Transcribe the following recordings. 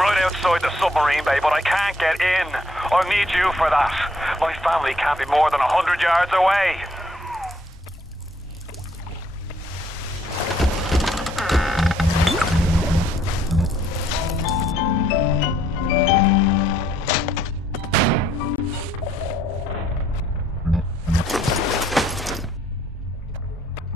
right outside the submarine bay, but I can't get in. I need you for that. My family can't be more than a hundred yards away.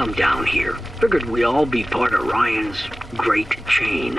Come down here. Figured we all be part of Ryan's great chain.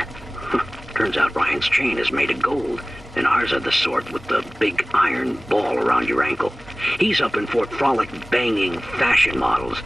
Turns out Ryan's chain is made of gold, and ours are the sort with the big iron ball around your ankle. He's up in Fort Frolic banging fashion models.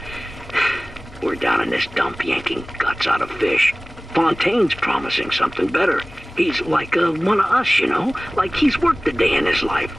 We're down in this dump yanking guts out of fish. Fontaine's promising something better. He's like uh, one of us, you know? Like he's worked a day in his life.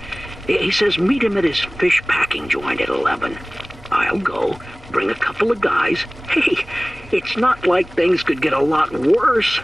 He he says meet him at his fish packing joint at 11. I'll go, bring a couple of guys. Hey, it's not like things could get a lot worse.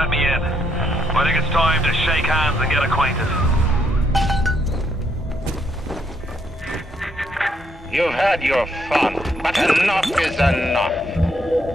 Let me in. I think it's time to shake hands and get acquainted. You've had your fun, but enough is enough.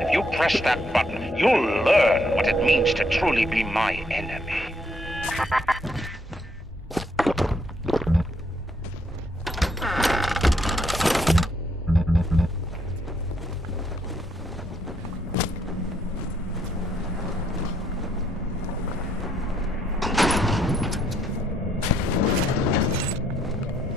If you press that button, you'll learn what it means to truly be my enemy.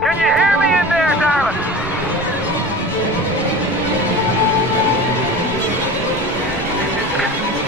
Can you hear me in there, darling?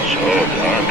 So dark.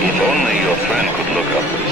If only your friend could look up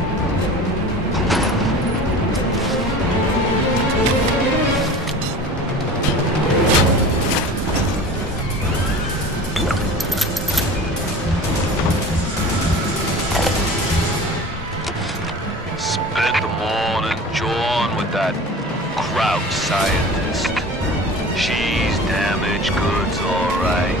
damaged goods, alright.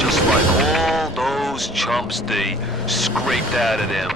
Just like all those chumps they scraped out of them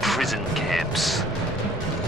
prison camps.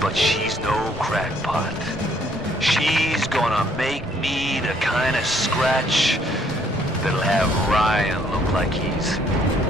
But she's no crackpot. She's gonna make me the kind of scratch that'll have Ryan look like he's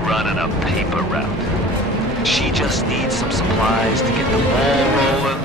running a paper route. She just needs some supplies to get the ball rolling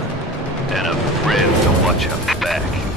and a friend to watch her back.